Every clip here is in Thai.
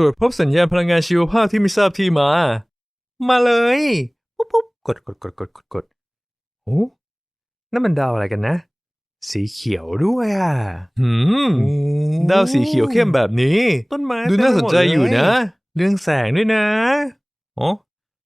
รวจพบสัญญาณพลังงานชีวภาพที่ไม่ทราบที่มา มาเลยปุ๊บปุ๊บกดกดกดกดกดกดโอ้นั่นมันดาวอะไรกันนะ สีเขียวด้วยอะหืมดาวสีเขียวเข้มแบบนี้ ต้นไม้ดูน่าสนใจอยู่นะเต็มไปหมดเลเรื่องแสงด้วยนะอ๋อ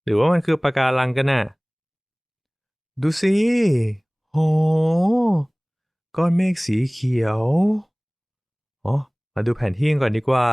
หรือว่ามันคือปะการังกันน่ะ ดูสิโอ้ก้อนเมฆสีเขียว อ๋อ มาดูแผนที่กันก่อนดีกว่า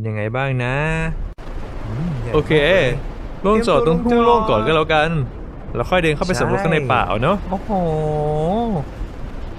เป็นยังไงบ้างนะอืมใหญ่โอเคมากลยลงจอดตรงเตรีทุ่ยงมตัวโล่งก่อนก็แล้วกัน แล้วค่อยเดินเข้าไปสำรวจใช่ข้างในป่าเอาเนาะโอ้โห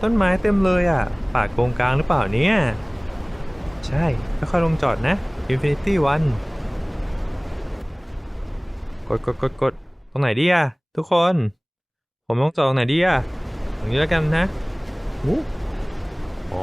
ต้นไม้เต็มเลยอะ ป่าโกงกลางหรือเปล่าเนี่ย ใช่ค่อยๆลงจอดนะ Infinity One กดกดกดกดตรงไหนดีอะ ทุกคน ผมต้องจอดตรงไหนดีอะตรงนี้แล้วกันนะอู้อ๋อ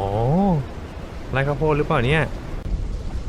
ไร่ข้าวโพดหรือเปล่าเนี่ย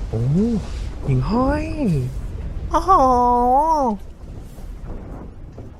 โอ้หิ่งห้อยโอ้โห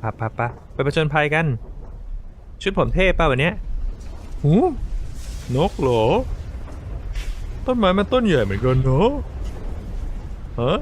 ปะปะปะไปประจนภัยกัน ชุดผมเท่ป่ะวันเนี้ยหูนกเหรอ ต้นไม้มันต้นใหญ่เหมือนกันเนาะเฮ้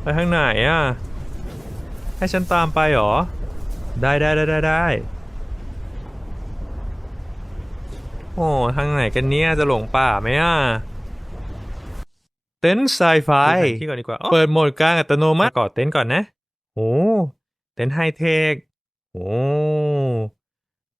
ไปทางไหนอะ ให้ฉันตามไปเหรอ ได้ได้ได้ได้ได้โอ้ทางไหนกันเนี่ยจะหลงป่าไหมอะเต็นท์ไซไฟดูแผนที่ก่อนดีกว่าอ๋อเปิดโหมดกลางอัตโนมัติก่อเต็นท์ก่อนนะโอ้เต็นท์ไฮเทคโอ้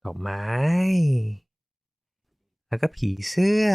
ดอกไม้ แล้วก็ผีเสื้อ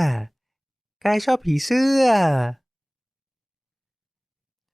กายชอบผีเสื้อ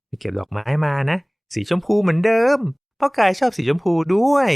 ไปเก็บดอกไม้มานะ สีชมพูเหมือนเดิม เพราะกายชอบสีชมพูด้วย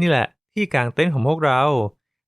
นี่แหละ ที่กลางเต็นท์ของพวกเรา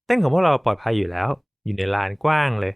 เต็นท์ของพวกเราปลอดภัยอยู่แล้ว อยู่ในลานกว้างเลย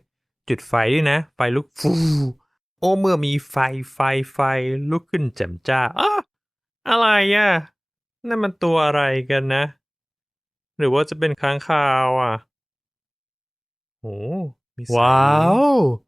จุดไฟด้วยนะ ไฟลุกฟูโอ้เมื่อมีไฟไฟไฟลุกขึ้นแจ่มจ้าอ้าอะไรอะนั่นมันตัวอะไรกันนะ หรือว่าจะเป็นค้างคาวอะโอ้มีแสงว้าว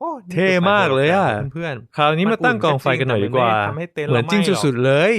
โอ้นี่เท่มากเลยอะเพื่อนคราวนี้มาตั้งกองไฟกันหน่อยดีกว่ามันอุ่นก็จริงแต่มันไม่ทำให้เต็นท์เหมือนเราจริงไหม้หรอกสุดๆเลย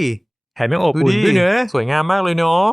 แถมยังอบอุ่นดูดิด้วยเนอะสวยงามมากเลยเนาะ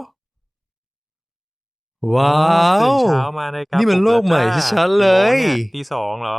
ว้าตื่วนเช้ามาในการนี่มันปโลกใหม่แล้วจ้าชัดๆเลยกี่โมงนี่ตีสองเหรอ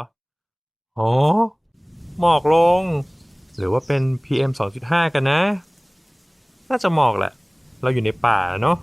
อ๋อ หมอกลง หรือว่าเป็น PM 2.5 กันนะ น่าจะหมอกแหละ เราอยู่ในป่าเนาะ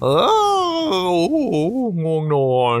เออโอ้โหงวงนอน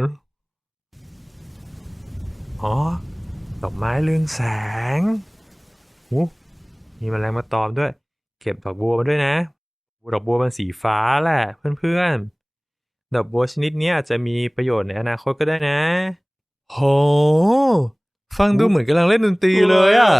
อ๋อ ดอกไม้เรืองแสงโอ้มีแมลงมาตอมด้วย เก็บดอกบัวมาด้วยนะดอกบัวมันสีฟ้าแหละเพื่อนๆ ดอกบัวชนิดนี้อาจจะมีประโยชน์ในอนาคตก็ได้นะ โห ฟังดูเหมือนกำลังเล่นดนตรีเลยอะ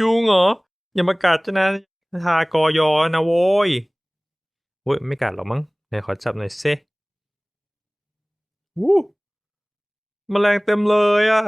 ยุงเหรอ อย่ามากัดจะนะทากอยอนะโว้ยเว้ยไม่กัดหรอกมั้งไหนขอจับหน่อยเซวู้แมลงเต็มเลยอะ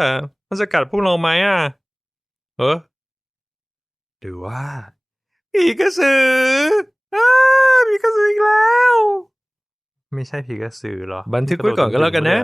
มันจะกัดพวกเราไหมอะ เออหรือว่าผีกระสืออ้าผีกระสืออีกแล้ว ไม่ใช่ผีกระสือหรอ บันทึกไว้ก่อนก็แล้วกันนะ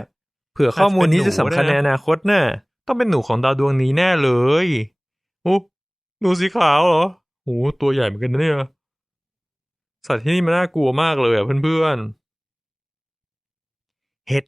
เผื่อข้อมูลนี้จะสำคัญในอนาคตน่ะ ต้องเป็นหนูของดาวดวงนี้แน่เลยโอ้หนูสีขาวเหรอโอ้ตัวใหญ่เหมือนกันนะเนี่ย สัตว์ที่นี่มันน่ากลัวมากเลยอะเพื่อนๆ เห็ด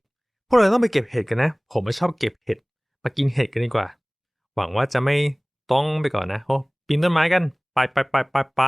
พวกเราต้องไปเก็บเห็ดกันนะ ผมไม่ชอบเก็บเห็ด มากินเห็ดกันดีกว่า หวังว่าจะไม่ต้องไปก่อนนะ โอ้ปีนต้นไม้กัน ไปไปไปไปไป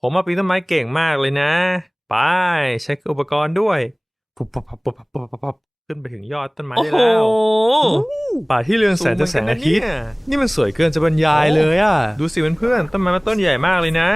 ผมมาปีนต้นไม้เก่งมากเลยนะ ไป ใช้อุปกรณ์ด้วยปุ๊บปั๊บปั๊บปั๊บปั๊บปับ ขึ้นไปถึงยอดต้นไม้โอ้ได้โหแล้วป่าที่เรืองแสงจากแสงอาทิตย์นี่มันสวยเกินจะบรรยายเลยอะ ดูสิเพื่อนๆต้นไม้มันต้นใหญ่มากเลยนะ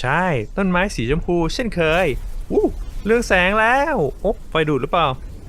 ใช่ต้นไม้สีชมพู เช่นเคยอู้เรืองแสงแล้วโอ้ไฟดูดหรือเปล่า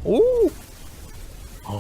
อู้อ๋อ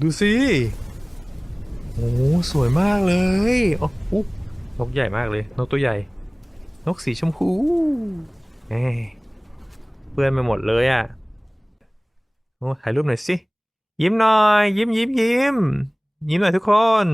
ดูสิโอ้สวยมากเลยโอ้อู้นกใหญ่มากเลย นกตัวใหญ่ นกสีชมพูแหม เพื่อนไปหมดเลยอะโอ้ถ่ายรูปหน่อยสิ ยิ้มหน่อย ยิ้มยิ้มยิ้ม ยิ้มหน่อยทุกคน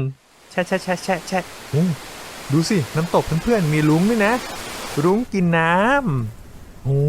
แชะแชะแชะแชะแชะโอ้ดูสิ น้ำตกเพื่อนๆมีลุงด้วยนะรุ้งกินน้ำโอ้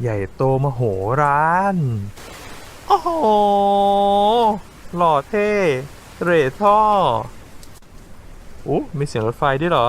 ใหญ่โตมโหฬารโอ้โห หล่อเท่ เรทท่อโอ้มีเสียงรถไฟด้วยเหรอ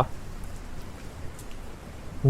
โห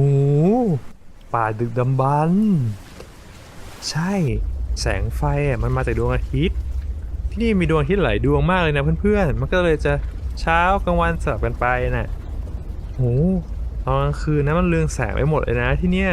ป่าดึกดำบรรพ์ใช่มแสงไฟอะมันมาจากดวงอาทิตย์ ที่นี่มีดวงอาทิตย์หลายดวงมากเลยนะเพื่อนๆ มันก็เลยจะเช้ากลางวันสลับกันไปน่ะโหตอนกลางคืนนะมันเรืองแสงไปหมดเลยนะที่เนี่ย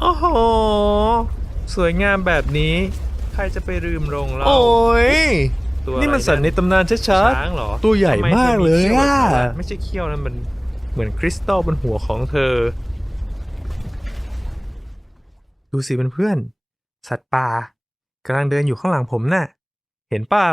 โอ้โห สวยงามแบบนี้ ใครจะไปลืมลงเราโอ้ยตัวอะไรนี่มันสัตว์ในตำนานชัดช้างเหรอ ตัวใหญ่ทำไธอมากเลยขี้วอะแบบนั้นไม่ใช่เขี้ยวนะมัน เหมือนคริสตัลบนหัวของเธอ ดูสิเพื่อนๆสัตว์ป่ากำลังเดินอยู่ข้างหลังผมน่ะ เห็นเปล่า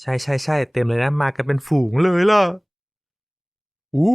ใช่ใช่ใช่เต็มเลยนะ มากันเป็นฝูงเลยล่ะ อู้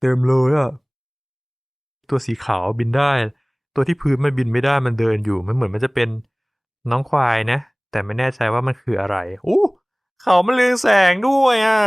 เต็มเลยอะตัวสีขาวบินได้ ตัวที่พื้นมันบินไม่ได้มันเดินอยู่ มันเหมือนมันจะเป็นน้องควายนะ แต่ไม่แน่ใจว่ามันคืออะไรอู้เขามันเรืองแสงด้วยอะ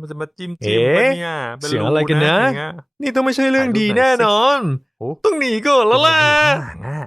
มันจะมาจิ้มจิ้มเอ๊ะปะเนี่ยป็เสียงอะไรกันนะอย่างเงี้ยนี่ต้องไม่ใช่เรื่องดีถ่ายรูปหน่แน่อยสินอนโอ้ต้องหนีก่อนแล้วล่ะข้างหลังอะ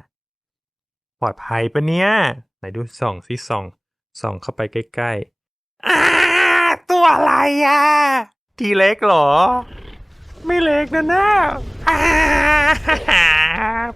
ปลอดภัยปะเนี่ย ไหนดูส่องสิส่อง ส่องเข้าไปใกล้ๆอ้าตัวอะไรอะ ทีเล็กเหรอ ไม่เล็กนะนะอ้า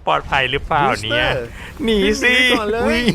ปลอดภัยหรือเปล่าเนี่ย หนีสิ วิ่งหนีก่อนเลยวิ่ง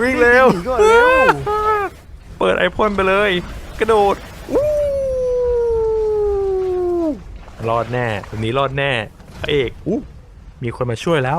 วิ่งเร็วหนีก่อนเร็ว เปิดไอพ่นไปเลย กระโดดอู้ รอดแน่แบบนี้รอดแน่พระเอกอู้มีคนมาช่วยแล้ว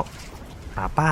หาป้า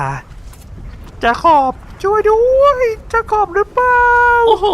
จะขอบช่วยด้วยจะขอบหรือเปล่าโอ้โห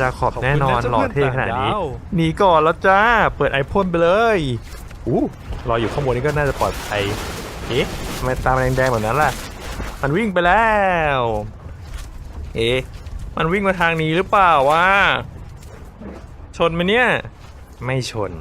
จะขอบแน่นอนขอบคุณนะหล่อเท่ขนาดนี้เจ้าเพื่อนต่างดาวหนีก่อนแล้วจ้าเปิดไอพ่นไปเลยอู้รออยู่ข้างบนนี้ก็น่าจะปลอดภัยเอ๊ะทำไมตามันแดงๆแบบนั้นล่ะ มันวิ่งไปแล้ว เอ๊ะมันวิ่งมาทางนี้หรือเปล่าวะชนไหมเนี่ย ไม่ชน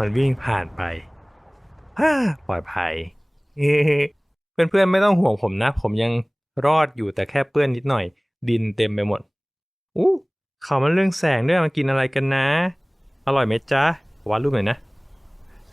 มันวิ่งผ่านไปฮ่าปลอดภัยเอ๊ะเพื่อนๆไม่ต้องห่วงผมนะ ผมยังรอดอยู่แต่แค่เปื้อนนิดหน่อย ดินเต็มไปหมดอู้เขามันเรื่องแสงด้วยมันกินอะไรกันนะ อร่อยไหมจ๊ะวาดรูปหน่อยนะ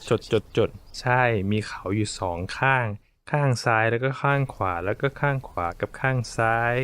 จดจดจดใช่มีเขาอยู่สองข้าง ข้างซ้ายแล้วก็ข้างขวาแล้วก็ข้างขวากับข้างซ้าย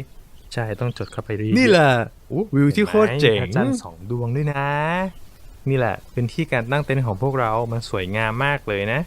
ใช่ต้องจดเข้าไปดีนี่แหละอู้วิวที่โคตรเจ๋งห็นไหมมีพระจันทร์สองดวงด้วยนะ นี่แหละเป็นที่การตั้งเต็นท์ของพวกเรา มันสวยงามมากเลยนะ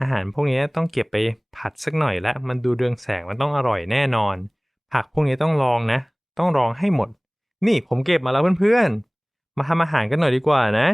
อาหารพวกนี้ต้องเก็บไปผัดสักหน่อยละมันดูเรืองแสงมันต้องอร่อยแน่นอน ผักพวกนี้ต้องลองนะ ต้องลองให้หมด นี่ผมเก็บมาแล้วเพื่อนๆ มาทำอาหารกันหน่อยดีกว่านะ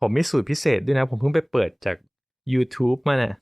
ผมมีสูตรพิเศษด้วยนะ ผมเพิ่งไปเปิดจาก YouTube มาเน่ะ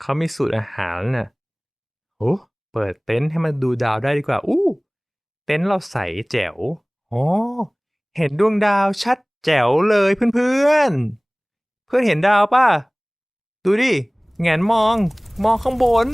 เขามีสูตรอาหารน่ะโอ้เปิดเต็นท์ให้มันดูดาวได้ดีกว่า อู้ เต็นท์เราใสแจ๋ว อ๋อ เห็นดวงดาวชัดแจ๋วเลยเพื่อนๆ เพื่อนเห็นดาวป่ะ ดูดิแงนมองมองข้างบน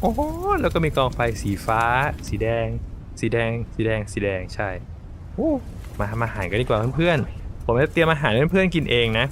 โอ้โหแล้วก็มีกองไฟสีฟ้า สีแดง สีแดง สีแดง สีแดงใช่โอ้มาทำอาหารกันดีกว่าเพื่อนๆ ผมจะเตรียมอาหารให้เพื่อนๆกินเองนะ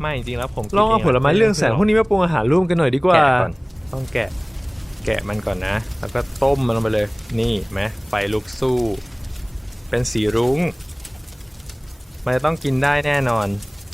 ไม่จริงๆแล้วผมกินลองเอางผลไม้เรื่องแสงพวกนี้มาปรุงอาหารร่วมกันหน่อยดีกว่าแกะก่อนต้องแกะ แกะมันก่อนนะ แล้วก็ต้มมันลงไปเลย นี่เห็นไหมไฟลุกสู้ เป็นสีรุ้ง มันจะต้องกินได้แน่นอน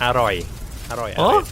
อร่อย อร่อยออ๋อร่อย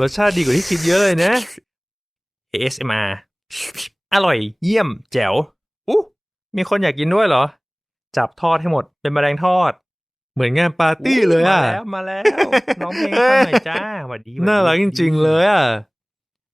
รสชาติดีกว่าที่คิดเยอะเลยนะ ASMR อร่อยเยี่ยมแจ๋วอู้มีคนอยากกินด้วยเหรอ จับทอดให้หมดเป็นแมลงทอดเหมือนงานปาร์ตี้เลยอะ มาแล้ว มาแล้ว น้องเพลงฟังหน่อยจ้าหวัดดีหวัดดีน่ารักจริง ๆ เลยอะ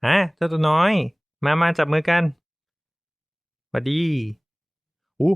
ฮะเจ้าตัวน้อย มามาจับมือกันหวัดดีอู้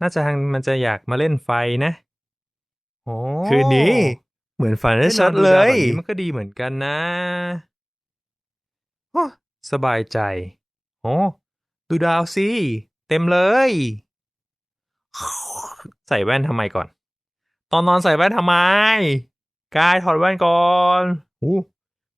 น่าจะทางมันจะอยากมาเล่นไฟนะโอ้ คืนนี้ เหมือนฝันได้ได้ชัดนอนเลดาวยแบบนี้มันก็ดีเหมือนกันนะโอ้สบายใจโอ้ดูดาวสิ เต็มเลย ใส่แว่นทำไมก่อน ตอนนอนใส่แว่นทำไม กายถอดแว่นก่อนอู้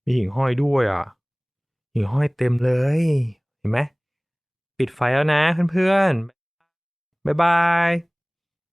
มีหิ่งห้อยด้วยอะ หิ่งห้อยเต็มเลย เห็นไหม ปิดไฟแล้วนะเพื่อนๆ บ๊ายบาย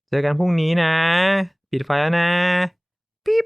เจอกันพรุ่งนี้นะ ปิดไฟแล้วนะปิ๊บ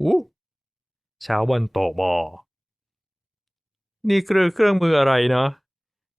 อู้เช้าวันต่อมอนี่คือเครื่องมืออะไรเนาะ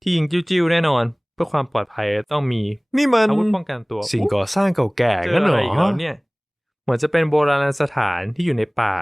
ที่ยิงจิ้วๆแน่นอน เพื่อความปลอดภัยต้องมี นี่มันอาวุธป้องกันตัว สิ่งก่อสร้างเก่าแก่เจองั้นอะเหรไรออีกแล้วเนี่ยเหมือนจะเป็นโบราณสถานที่อยู่ในป่า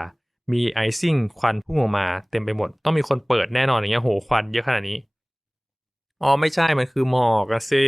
มีไอซิ่งควันพุ่งออกมา เต็มไปหมด ต้องมีคนเปิดแน่นอนอย่างเงี้ยโหควันเยอะขนาดนี้ อ๋อไม่ใช่มันคือหมอกอะสิ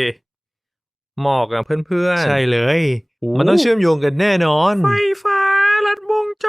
หมอกอะเพื่อนๆ ใช่เลยโอ้มันต้องเชื่อมโยงกันแน่นอน ไฟฟ้าลัดวงจ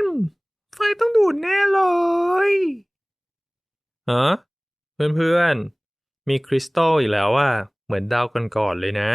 ร ไฟต้องดูดแน่เลยฮะเพื่อนๆ มีคริสตัลอีกแล้วว่าเหมือนดาวก่อนๆเลยนะ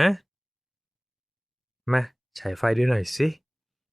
มาฉายไฟดูหน่อยสิ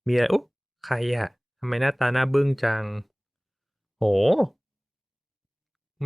มีอะไรอุ๊ใครอะทำไมหน้าตาหน้าบึ้งจัง โห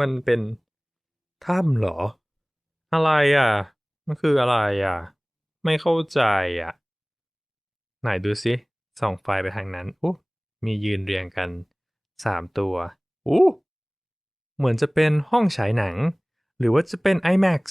มันเป็นถ้ำเหรอ อะไรอะ มันคืออะไรอะ ไม่เข้าใจอะ ไหนดูสิส่องไฟไปทางนั้นอู้มียืนเรียงกันสามตัวอู้เหมือนจะเป็นห้องฉายหนัง หรือว่าจะเป็น IMAX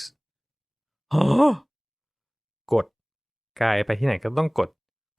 ฮะกดกายไปที่ไหนก็ต้องกด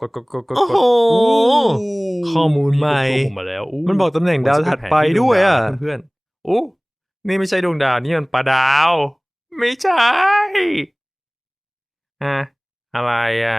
กดกดกดกดโอ้กโหดข้อมูลใหม่นี่เป็นตัวผมมาแล้วอู้มันบอกตำแหน่งดาวถัดไปด้วยอะเพื่อนๆอู้นี่ไม่ใช่ดวงดาวนี่มันปลาดาว ไม่ใช่ อะอะไรอะ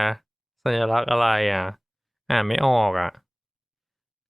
สัญลักษณ์อะไรอะ อ่านไม่ออกอะ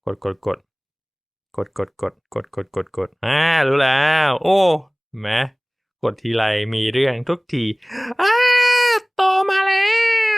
กดกดกดกดกดกดกดกดกดกดอ่ารู้แล้ว โอ้เห็นไหมกดทีไรมีเรื่องทุกทีอ่าโตมาแล้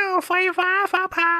ว ไฟฟ้าฟ้าผ่า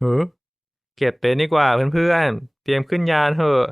เออเก็บเต็นท์ดีกว่าเพื่อนๆ เตรียมขึ้นยานเถอะ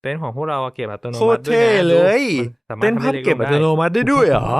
เต็นท์ของพวกเราอะเก็บอัตโนโคมัตรติด้วยเท่นะเลยดูมันสามารถเต้นทำภาให้พล็เก็บลอังตโนมัติได้ด้วยเหรอ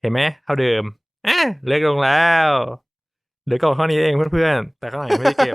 เห็นไหมเท่าเดิมอะเล็กลงแล้วเหลือกล่องเท่านี้เองเพื่อนๆ แต่ข้างหลังยังไม่ได้เก็บ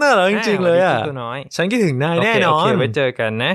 น่ารักจริงๆเลยอะาสวัสดีตัวน้อย ฉันคิดถึงนายโอเคแน่นอโอนเคไว้เจอกันนะ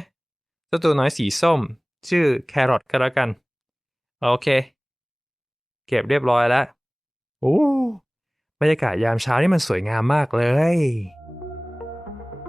เจ้าตัวน้อยสีส้ม ชื่อแครอทก็แล้วกัน โอเค เก็บเรียบร้อยแล้วโอ้บรรยากาศยามเช้านี่มันสวยงามมากเลย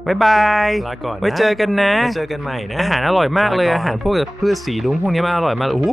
บายบายลาก่อนนะไว้เจอกันนะไว้เจอกันใหม่นะ อาหารอร่อยมากเลยลาก่อนอาหารพวกแบบพืชสีรุ้งพวกนี้มันอร่อยมากเลยโอ้โห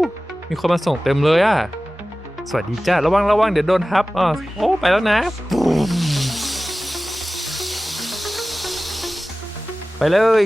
มีคนมาส่งเต็มเลยอะ สวัสดีจ้าระวังระวังเดี๋ยวโดนทับอะโอ้ไปแล้วนะ ไปเลย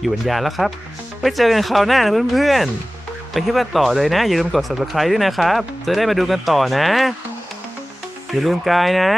อยู่บนยานแล้วครับ ไว้เจอกันคราวหน้านะเพื่อนๆ ไปที่บ้านต่อเลยนะ อย่าลืมกด subscribe ด้วยนะครับ จะได้มาดูกันต่อนะ อย่าลืมกายนะ